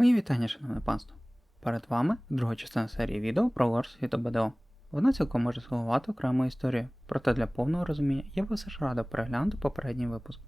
Мої вітання, шановне панство. Перед вами друга частина серії відео про лор світу БДО. Вона цілком може слугувати окремою історією, проте для повного розуміння я би все ж радив переглянути попередній випуск.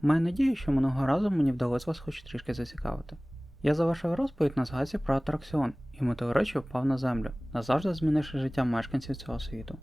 Маю надію, що минулого разу мені вдалося вас хоч трішки зацікавити. Я завершив розповідь на згадці про атракціон і метеорит, впав на землю, назавжди змінивши життя мешканців цього світу.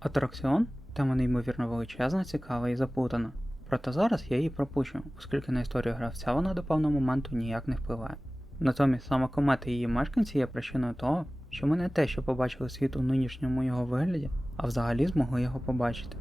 Атракціон тема неймовірно величезна, цікава і заплутана. Проте зараз я її пропущу, оскільки на історію гравця вона до певного моменту ніяк не впливає. Натомість саме комета і її мешканці є причиною того, що ми не те, що побачили світ у нинішньому його вигляді, а взагалі змогли його побачити.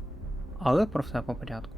Але про все по порядку.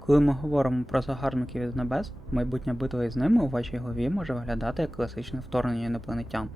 Коли ми говоримо про загарбників із небес, майбутня битва із ними у вашій голові може виглядати як класичне вторгнення інопланетян,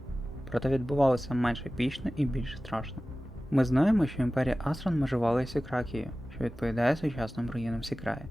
проте відбувалося менш епічно і більш страшно. Ми знаємо, що імперія Астрон межувала Сікракією, що відповідає сучасним руїнам Сікраї.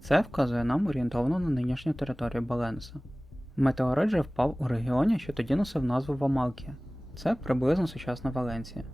Це вказує нам орієнтовно на нинішню територію Баленеса. Метеорит же впав у регіоні, що тоді носив назву Вамалкія. Це приблизно сучасна Валенція.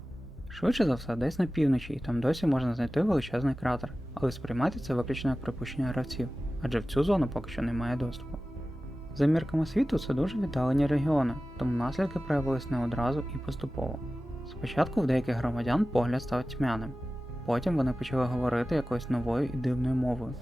Швидше за все, десь на півночі, і там досі можна знайти величезний кратер, але сприймати це виключно як припущення гравців, адже в цю зону поки що немає доступу. За мірками світу це дуже віддалені регіони, тому наслідки проявились не одразу і поступово. Спочатку в деяких громадян погляд став тьмяним, потім вони почали говорити якоюсь новою і дивною мовою.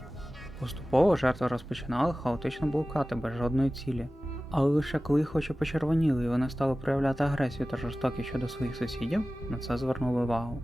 Поступово жертви розпочинали хаотично блукати без жодної цілі, але лише коли їх очі почервоніли і вони стали проявляти агресію та жорстокість щодо своїх сусідів, на це звернули увагу.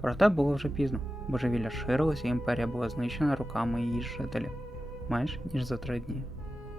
Проте було вже пізно, божевілля ширилося і імперія була знищена руками її жителів менш ніж за три дні.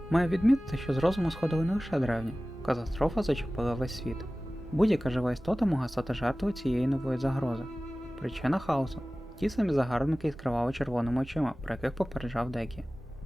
Маю відмітити, що з розуму сходили не лише древні, катастрофа зачепила весь світ. Будь-яка жива істота могла стати жертвою цієї нової загрози. Причина хаосу ті самі загарбники із криваво-червоними очима, про яких попереджав Декі.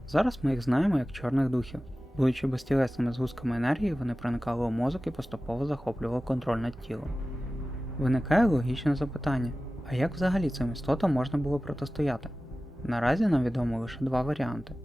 Зараз ми їх знаємо як чорних духів. Будучи безтілесними згустками енергії, вони проникали у мозок і поступово захоплювали контроль над тілом. Виникає логічне запитання: а як взагалі цим істотам можна було протистояти? Наразі нам відомо лише два варіанти.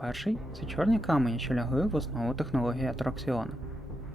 Перший це чорні камені, що лягли в основу технології атракціону.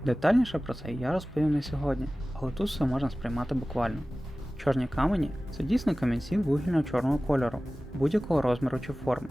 Детальніше про це я розповім не сьогодні, але тут все можна сприймати буквально. Чорні камені це дійсно камінці вугільно-чорного кольору, будь-якого розміру чи форми.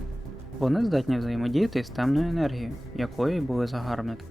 Вони здатні взаємодіяти із темною енергією, якою і були загарбники.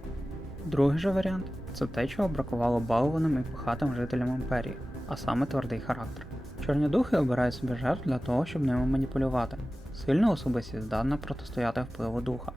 Другий же варіант це те, чого бракувало балованим і пихатим жителям імперії, а саме твердий характер. Чорні духи обирають собі жертв для того, щоб ними маніпулювати. Сильна особистість здатна протистояти впливу духа.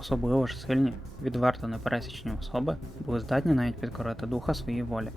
Особливо ж сильні, відверто непересічні особи були здатні навіть підкорити духа своїй волі.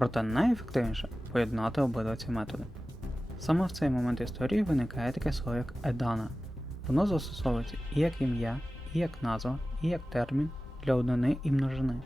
Проте найефективніше поєднати обидва ці методи. Саме в цей момент історії виникає таке слово як едана. Воно застосовується і як ім'я, і як назва, і як термін для однини і множини.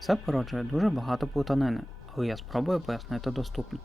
Це породжує дуже багато плутанини, але я спробую пояснити доступно.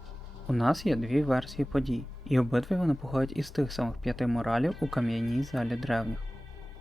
У нас є дві версії подій, і обидві вони походять із тих самих п'яти моралів у кам'яній залі древніх.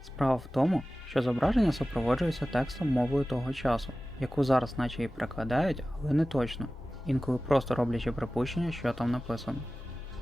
Справа в тому, що зображення супроводжується текстом мовою того часу, яку зараз наче і перекладають, але не точно, інколи просто роблячи припущення, що там написано.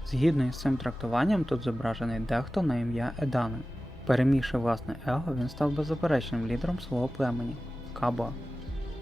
Згідно із цим трактуванням, тут зображений дехто на ім'я Едани. Перемігши власне его, він став беззаперечним лідером свого племені Кабоа.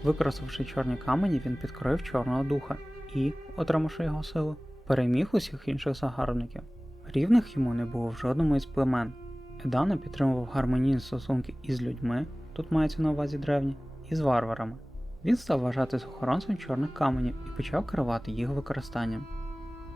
Використавши чорні камені, він підкроїв чорного духа і, отримавши його силу, переміг усіх інших загарбників. Рівних йому не було в жодному із племен. Едана підтримував гармонійні стосунки із людьми, тут мається на увазі древні, і з варварами. Він став вважатись охоронцем чорних каменів і почав керувати їх використанням.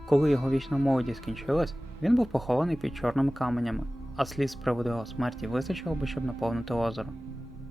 Коли його вічна молодість скінчилась, він був похований під чорними каменями, а слід з приводу його смерті вистачило би, щоб наповнити озеро.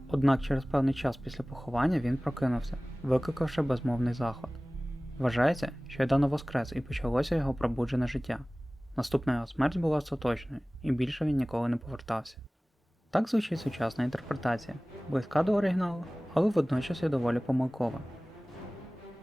Однак через певний час після поховання він прокинувся, викликавши безмовний захват. Вважається, що Едано воскрес і почалося його пробуджене життя. Наступна його смерть була остаточною, і більше він ніколи не повертався. Так звучить сучасна інтерпретація, близька до оригіналу, але водночас і доволі помилкова.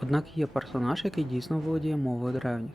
Однак є персонаж, який дійсно володіє мовою древніх.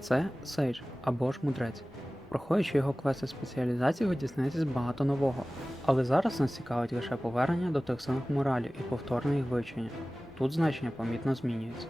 Це Сейдж або ж мудрець. Проходячи його квести спеціалізації, ви дізнаєтесь багато нового, але зараз нас цікавить лише повернення до тих самих моралів і повторне їх вивчення. Тут значення помітно змінюється.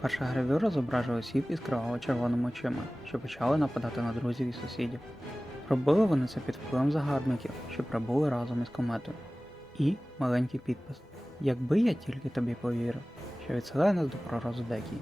Перша гравюра зображує осіб із криваво-червоними очима, що почали нападати на друзів і сусідів. Робили вони це під впливом загарбників, що прибули разом із кометою. І маленький підпис Якби я тільки тобі повірив, що відсилає нас до пророзу Декії.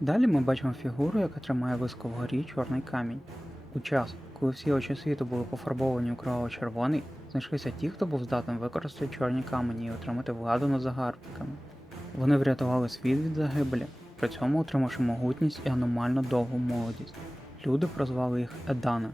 Далі ми бачимо фігуру, яка тримає високо вгорі чорний камінь. У час, коли всі очі світу були пофарбовані у кроваво-червоний, знайшлися ті, хто був здатен використати чорні камені і отримати владу над загарбниками. Вони врятували світ від загибелі, при цьому отримавши могутність і аномально довгу молодість. Люди прозвали їх Едана.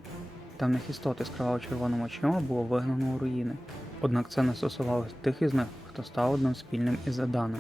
Темних істот із кроваво-червоними очима було вигнано у руїни. Однак це не стосувалося тих із них, хто став одним спільним із Едана.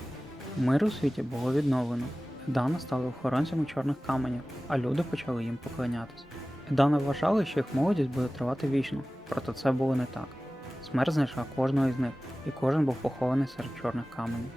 Мир у світі було відновлено. Едана стали охоронцями чорних каменів, а люди почали їм поклонятись. Едана вважали, що їх молодість буде тривати вічно, проте це було не так. Смерть знайшла кожного із них, і кожен був похований серед чорних каменів.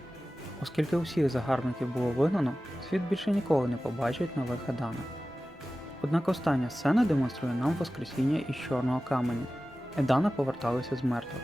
Оскільки усіх загарбників було вигнано, світ більше ніколи не побачить нових Едана. Однак остання сцена демонструє нам Воскресіння із чорного каменя. Едана поверталися з мертвих.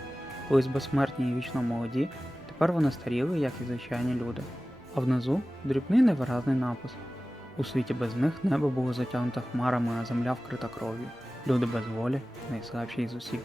Колись безсмертні і вічно молоді, тепер вони старіли, як і звичайні люди. А внизу дрібний невиразний напис. У світі без них небо було затягнуте хмарами, а земля вкрита кров'ю. Люди без волі, найслабші із усіх.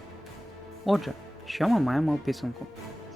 Отже, що ми маємо у підсумку?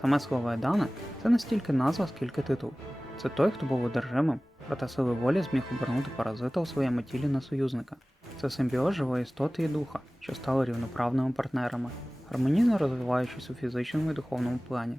Саме слово Едана це не стільки назва, скільки титул. Це той, хто був одержимим, проте сили волі зміг обернути паразита у своєму тілі на союзника. Це симбіоз живої істоти і духа, що стали рівноправними партнерами, гармонійно розвиваючись у фізичному і духовному плані.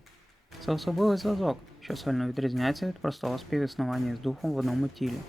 Це особливий зв'язок, що сильно відрізняється від простого співіснування із духом в одному тілі.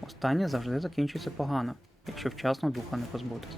Останнє завжди закінчується погано, якщо вчасно духа не позбутись.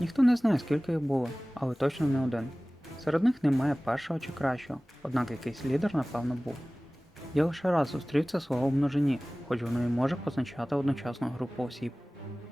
Ніхто не знає, скільки їх було, але точно не один. Серед них немає першого чи кращого, однак якийсь лідер, напевно, був. Я лише раз зустрів це слово в множині, хоч воно і може позначати одночасну групу осіб.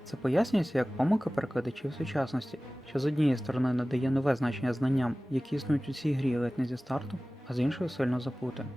Це пояснюється як помилка перекладачів сучасності, що з однієї сторони надає нове значення знанням, які існують у цій грі ледь не зі старту, а з іншої сильно заплутає.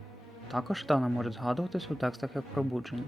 Також Дана може згадуватись у текстах як пробудження.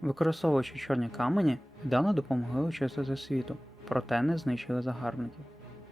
Використовуючи чорні камені, Дана допомогли очистити світу, проте не знищили загарбників.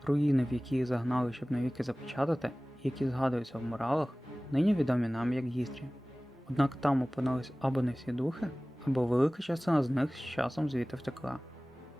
Руїни, в які загнали, щоб навіки запечатати, які згадуються в муралах, нині відомі нам як гістрі. Однак там опинились або не всі духи, або велика частина з них з часом звідти втекла.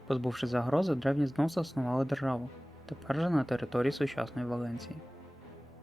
Позбувшись загрози, древні знов заснували державу, тепер же на території сучасної Валенції.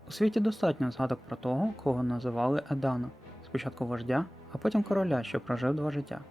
У світі достатньо згадок про того, кого називали Едана, спочатку вождя, а потім короля, що прожив два життя.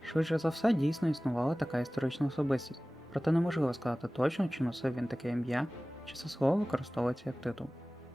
Швидше за все, дійсно існувала така історична особистість, проте неможливо сказати точно, чи носив він таке ім'я, чи це слово використовується як титул.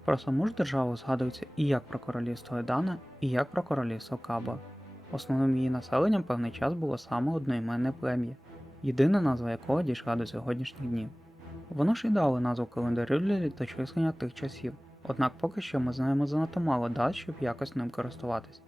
Про саму ж державу згадується і як про королівство Едана, і як про королівство Каба. Основним її населенням певний час було саме одноіменне плем'я, єдина назва якого дійшла до сьогоднішніх днів. Воно ж і дало назву календарю для літочислення тих часів, однак поки що ми знаємо занадто мало дат, щоб якось ним користуватись.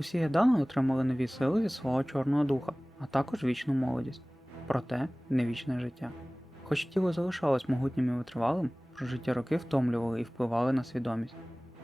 Усі Едани отримали нові сили від свого чорного духа, а також вічну молодість, проте не вічне життя. Хоч тіло залишалось могутнім і витривалим, прожиті роки втомлювали і впливали на свідомість.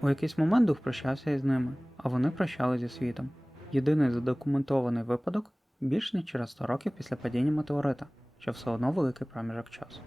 У якийсь момент дух прощався із ними, а вони прощали зі світом. Єдиний задокументований випадок більш ніж через 100 років після падіння метеорита, що все одно великий проміжок часу.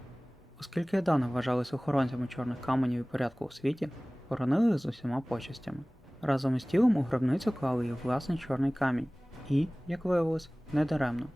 Оскільки Едани вважалися охоронцями чорних каменів і порядку у світі, хоронили їх з усіма почестями. Разом із тілом у гробницю клали їх власний чорний камінь, і, як виявилось, не даремно.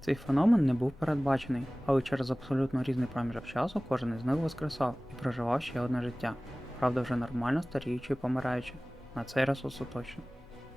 Цей феномен не був передбачений, але через абсолютно різний проміжок часу кожен із них воскресав і проживав ще одне життя, правда вже нормально старіючи і помираючи, на цей раз остаточно.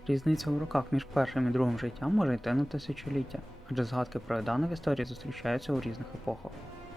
Різниця у роках між першим і другим життям може йти на тисячоліття, адже згадки про Едана в історії зустрічаються у різних епохах.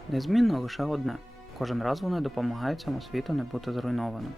Незмінно лише одне кожен раз вони допомагають цьому світу не бути зруйнованим.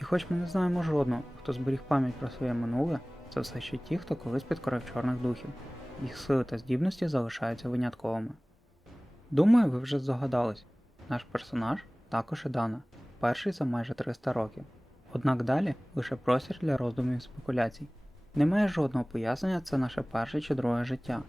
І хоч ми не знаємо жодного, хто зберіг пам'ять про своє минуле, це все ще ті, хто колись підкорив чорних духів. Їх сили та здібності залишаються винятковими. Думаю, ви вже здогадались, наш персонаж також Едана, перший за майже 300 років. Однак далі лише простір для роздумів і спекуляцій. Немає жодного пояснення, це наше перше чи друге життя.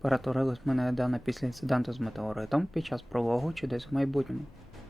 Перетворились ми на Едана після інциденту з метеоритом під час прологу чи десь в майбутньому.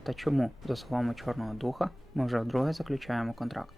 Та чому, за словами Чорного Духа, ми вже вдруге заключаємо контракт?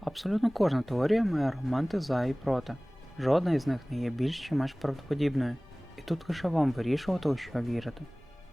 Абсолютно кожна теорія має аргументи за і проти. Жодна із них не є більш чи менш правдоподібною, і тут лише вам вирішувати, у що вірити.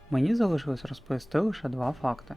Мені залишилось розповісти лише два факти.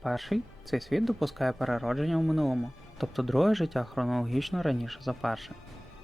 Перший цей світ допускає переродження у минулому, тобто друге життя хронологічно раніше за перше.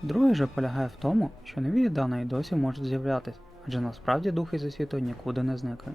Другий же полягає в тому, що нові Едана й досі можуть з'являтись, адже насправді духи зі світу нікуди не зникли.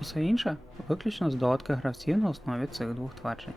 Усе інше виключно здогадки гравців на основі цих двох тверджень.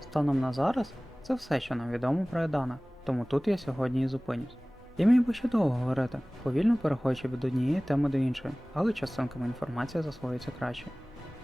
Станом на зараз це все, що нам відомо про Едана, тому тут я сьогодні і зупинюсь. Я міг би ще довго говорити, повільно переходячи від однієї теми до іншої, але частинками інформація засвоюється краще.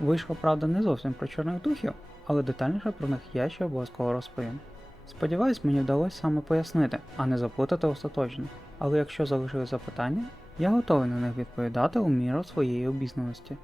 Вийшло, правда, не зовсім про чорних духів, але детальніше про них я ще обов'язково розповім. Сподіваюсь, мені вдалося саме пояснити, а не заплутати остаточно. Але якщо залишили запитання, я готовий на них відповідати у міру своєї обізнаності.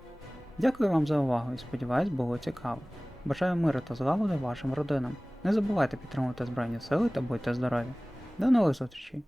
Дякую вам за увагу і сподіваюсь, було цікаво. Бажаю миру та злагоди вашим родинам. Не забувайте підтримувати Збройні Сили та будьте здорові. До нових зустрічей!